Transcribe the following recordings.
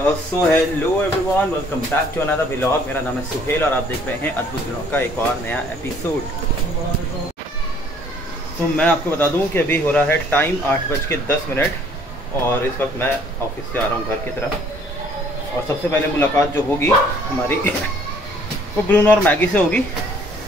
So hello everyone welcome back to another vlog मेरा नाम है सुहेल और आप देख रहे हैं अद्भुत व्लॉग का एक और नया एपिसोड तो मैं आपको बता दूँ कि अभी हो रहा है टाइम आठ बज के दस मिनट और इस वक्त मैं ऑफ़िस से आ रहा हूँ घर की तरफ़. और सबसे पहले मुलाकात जो होगी हमारी, वो ब्रून और मैगी से होगी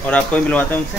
और आपको भी मिलवाते हैं उनसे.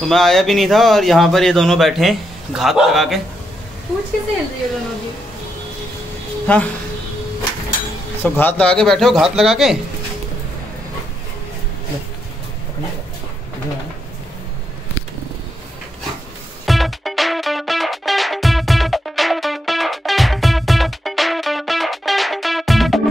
तो मैं आया भी नहीं था और यहाँ पर ये दोनों बैठे हैं घात लगा के. पूछ कैसे हिल रही है दोनों की? हाँ। सो घात लगा के बैठे हो घात लगा के?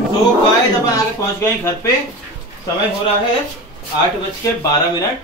तो गाइस अब आगे पहुँच गए घर पे। समय हो रहा है आठ बज के बारह मिनट।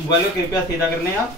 मोबाइल को कृपया सीधा करने आप।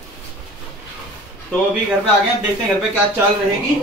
तो अभी घर पे आ गए, अब देखते हैं घर पे क्या चाल रहेगी।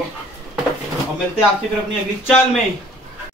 और मिलते हैं आपसे फिर अपनी अगली चाल में।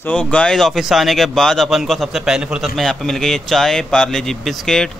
सो गाइस ऑफ़िस से आने के बाद अपन को सबसे पहले फुर्सत में यहाँ पे मिल गई है चाय Parle G biscuit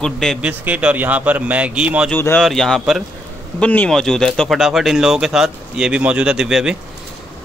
good day biscuit और यहाँ पर मैगी मौजूद है और यहाँ पर बुन्नी मौजूद है। तो फटाफट इन लोगों के साथ, ये भी मौजूद है दिव्या भी।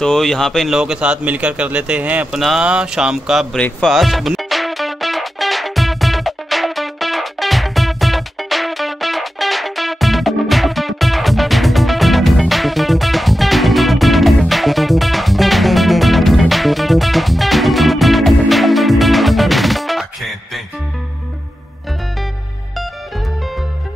तो यहाँ पे इन लोगों के साथ मिलकर कर लेते हैं अपना शाम का ब्रेकफास्ट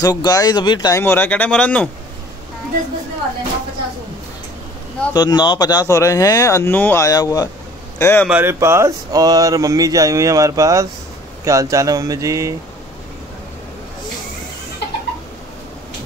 सो गाइस अभी टाइम हो रहा है। क्या टाइम हो रहा है अन्नू? हैं तो नौ पचास हो रहे हैं। अन्नू आया हुआ है हमारे पास और मम्मी जी आई हुई है हमारे पास। क्या हाल चाल है मम्मी जी?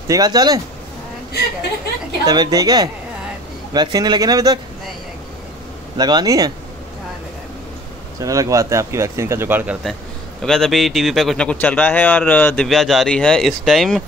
ठीक हाल चाल है? तबीयत ठीक है? वैक्सीन नहीं लगी ना अभी तक? लगवानी है। चलो लगवाते हैं आपकी वैक्सीन का जुगाड़ करते हैं। कहते अभी टीवी पे कुछ ना कुछ चल रहा है और दिव्या जा रही है इस टाइम।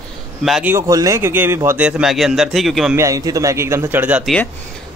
मैगी को खोलने, क्योंकि अभी बहुत देर से मैगी अंदर थी, क्योंकि मम्मी आई थी तो मैगी एकदम से चढ़ जाती है।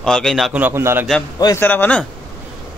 और कहीं नाखून वाखून ना लग जाए। वो इस तरफ़ है ना?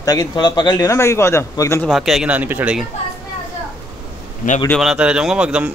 ताकि थोड़ा पकड़ लियो ना मैगी को, आ जाओ। वो एकदम से भाग के आएगी, नानी पे चढ़ेगी। मैं वीडियो बनाता रह जाऊँगा, वो एकदम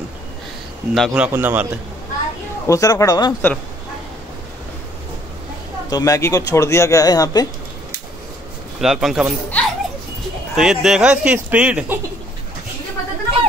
नाखून नाखून ना मारते उस तरफ़ खड़ा हो ना, उस तरफ़। तो मैगी को छोड़ दिया गया है यहाँ पे। फ़िलहाल पंखा बंद। तो ये देखा इसकी स्पीड?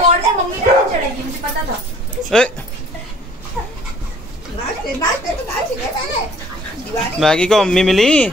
ना मुझे पता था। तो मैगी को मम्मी मिली?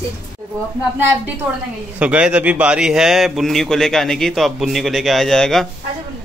देखो अपना अपना एफडी तोड़ने गई है तो गए अभी बारी है बुन्नी को लेके आने की तो अब बुन्नी को लेके आया जाएगा। आजा बोलना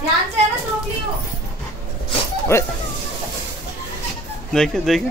ध्यान से ना रोक लियो। देखिए देखिए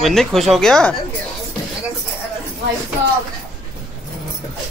बुन्नी खुश हो गया? भाई साहब।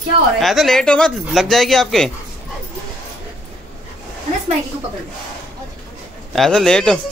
क्या हो रहा है? ऐसे लेट हो मत लग जाएगी आपके। अनस मैगी को पकड़ ले। ऐसे लेट हो। तो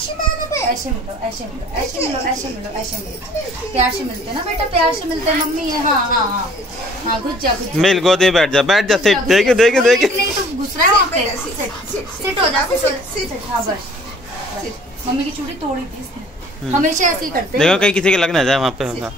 शिमानो पे ऐसे मिलो ऐसे मिलो ऐसे मिलो ऐसे मिलो ऐसे मिलो। प्यार से मिलते हैं ना बेटा प्यार से मिलते हैं मम्मी है हाँ हाँ हाँ। हाँ घुस जा घुस जा। मिल गोदी में बैठ जा बैठ जा सिट देखे देखे कोई देखे नहीं तो घुस रहा है वहाँ पे। सिट हो जा सिट हो हाँ बस। मम्मी की चूड़ी तोड़ी थी इसने। हमेशा ऐसे ही करते हैं। देखो कहीं किसी के लग ना जाए वहाँ पे होगा।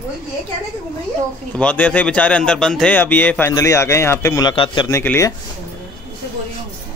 वो ये क्या लेके घूम रही है? तो तो बहुत देर से बेचारे अंदर बंद थे अब ये फाइनली आ गए यहाँ पे मुलाकात करने के लिए। गोदी में घुसना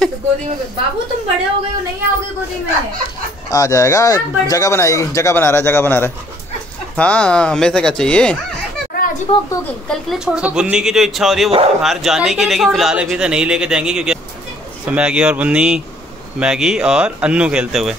है। तो गोदी में घुस- बाबू तुम बड़े हो गए हो नहीं आओगे गोदी में? आ जाएगा जगह बनाएगी जगह बना रहा है जगह बना रहा है। हाँ हाँ हमें से क्या चाहिए? आज ही भोग दोगे? कल के लिए छोड़ तो दो। बुन्नी की जो इच्छा हो रही है वो बाहर जाने की लेकिन फ़िलहाल अभी तो नहीं लेके जाएँगे क्योंकि मैगी और बुन्नी मैगी और अन्नू खेलते हुए।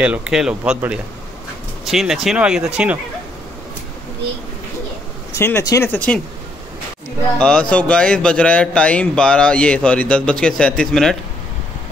खेलो खेलो, बहुत बढ़िया। छीन ले, छीनो आगे से, छीनो। छीन ले, छीन से छीन। सो गाइस बज रहा है टाइम बारह, ये सॉरी दस बज के सैंतीस मिनट।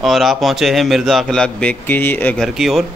और आप पहुँचे हैं मिर्ज़ा अखलाक बेग की घर की ओर।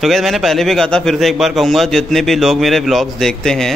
तो गैस मैंने पहले भी कहा था, फिर से एक बार कहूँगा, जितने भी लोग मेरे ब्लॉग्स देखते हैं,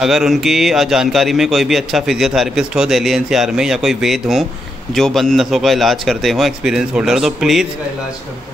अगर उनकी जानकारी में कोई भी अच्छा फिजियोथेरेपिस्ट हो दिल्ली एनसीआर में, या कोई वेद हो जो बंद नसों का इलाज करते हो एक्सपीरियंस होल्डर तो प्लीज़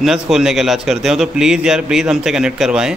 नस खोलने का इलाज करते हो तो प्लीज़ यार प्लीज़ हमसे कनेक्ट करवाएँ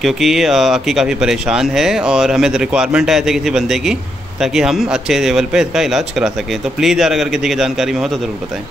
क्योंकि अ, अक्की काफ़ी परेशान है और हमें रिक्वायरमेंट है ऐसे किसी बंदे की ताकि हम अच्छे लेवल पे इसका इलाज करा सकें। तो प्लीज़ यार अगर किसी की जानकारी में हो तो ज़रूर बताएँ।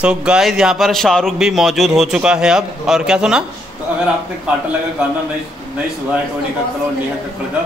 सो गाइस यहाँ पर शाहरुख भी मौजूद हो चुका है अब और क्या सुना? तो अगर आपने काटा लगा गाना नहीं नहीं सुना है टोनी कक्कड़ और नेहा कक्कड़ का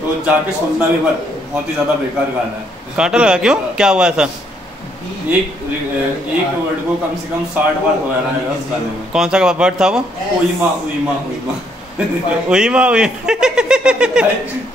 तो जाके सुनना भी बहुत ही ज़्यादा बेकार गाना है। कांटा लगा क्यों? क्या हुआ ऐसा? एक एक वर्ड को कम से कम साठ बार दोहराना है कौन सा वर्ड था वो? उई माँ उई माँ उई माँ वही माँ हुई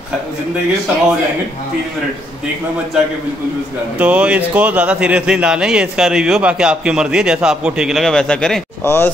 ज़िंदगी तबाह हो जाएँगे। तीन मिनट देखना मत जाके बिल्कुल उस तो इसको ज़्यादा सीरियसली ना लें ये इसका रिव्यू बाकी आपकी मर्ज़ी है जैसा आपको ठीक लगा वैसा करें।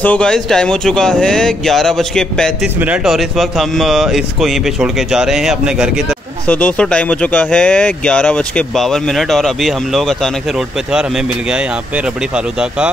सो गाइस टाइम हो चुका है ग्यारह बज के पैंतीस मिनट और इस वक्त हम इसको यहीं पे छोड़ के जा रहे हैं अपने घर की तरफ़। सो so, दोस्तों टाइम हो चुका है ग्यारह बज के बावन मिनट और अभी हम लोग अचानक से रोड पे थे और हमें मिल गया है यहाँ पे रबड़ी फालूदा का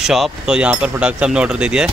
शॉप तो यहाँ पर फटाक से हमने ऑर्डर दे दिया है।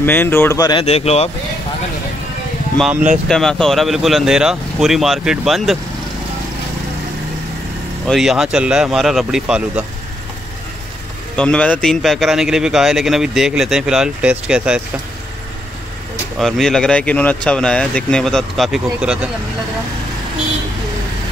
मेन रोड पर हैं देख लो आप। मामला इस टाइम ऐसा हो रहा है बिल्कुल अंधेरा पूरी मार्केट बंद। और यहाँ चल रहा है हमारा रबड़ी फालूदा। तो हमने वैसे तीन पैक कराने के लिए भी कहा है लेकिन अभी देख लेते हैं फ़िलहाल टेस्ट कैसा है इसका। और मुझे लग रहा है कि इन्होंने अच्छा बनाया है। देखने में मतलब काफ़ी खूबसूरत है।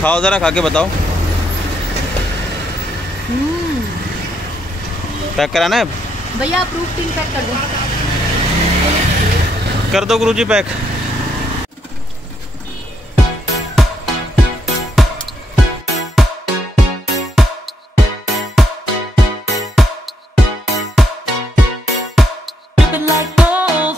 खाओ ज़रा खा के बताओ। पैक कराना है? भैया आप रूफ टीन पैक कर दो। कर दो गुरुजी पैक।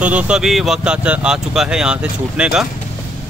तो दोस्तों अभी वक्त आ, आ चुका है यहाँ से छूटने का।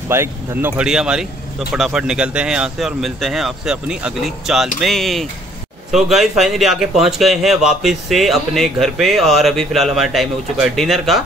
बाइक धन्नो खड़ी है हमारी। तो फटाफट निकलते हैं यहाँ से और मिलते हैं आपसे अपनी अगली चाल में। तो गाइस फाइनली आके पहुँच गए हैं वापस से अपने घर पे और अभी फ़िलहाल हमारा टाइम हो चुका है डिनर का।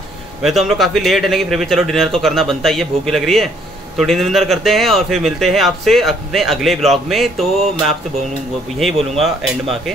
वैसे तो हम लोग काफ़ी लेट है लेकिन फिर भी चलो डिनर तो करना बनता ही है भूख भी लग रही है। तो डिनर विनर करते हैं और फिर मिलते हैं आपसे अपने अगले ब्लॉग में। तो मैं आपसे बोलूँ यही बोलूँगा एंड में आके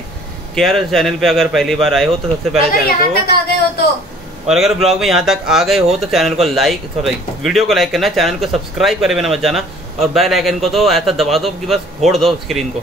कि यार चैनल पे अगर पहली बार आए हो तो सबसे पहले चैनल को और अगर ब्लॉग में यहाँ तक आ गए हो तो चैनल को लाइक सॉरी वीडियो को लाइक करना चैनल को सब्सक्राइब करे बिना मत जाना और बेल आइकन को तो ऐसा दबा दो कि बस फोड़ दो स्क्रीन को।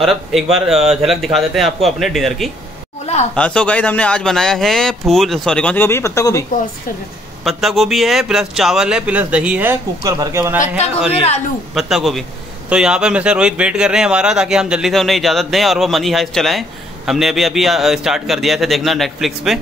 और अब एक बार झलक दिखा देते हैं आपको अपने डिनर की। सो गाइस हमने आज बनाया है फूल सॉरी कौन सी गोभी? पत्ता गोभी? पत्ता गोभी है प्लस चावल है प्लस दही है कुकर भर के बनाए हैं और ये पत्ता गोभी। तो यहाँ पर मिस्टर रोहित वेट कर रहे हैं हमारा ताकि हम जल्दी से उन्हें इजाज़त दें और वो मनी हाइस चलाएँ। हमने अभी अभी स्टार्ट कर दिया है इसे देखना नेटफ्लिक्स पे।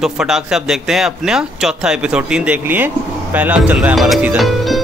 तो फटाक से आप देखते हैं अपना चौथा एपिसोड तीन देख लिए। पहला चल रहा है हमारा सीज़न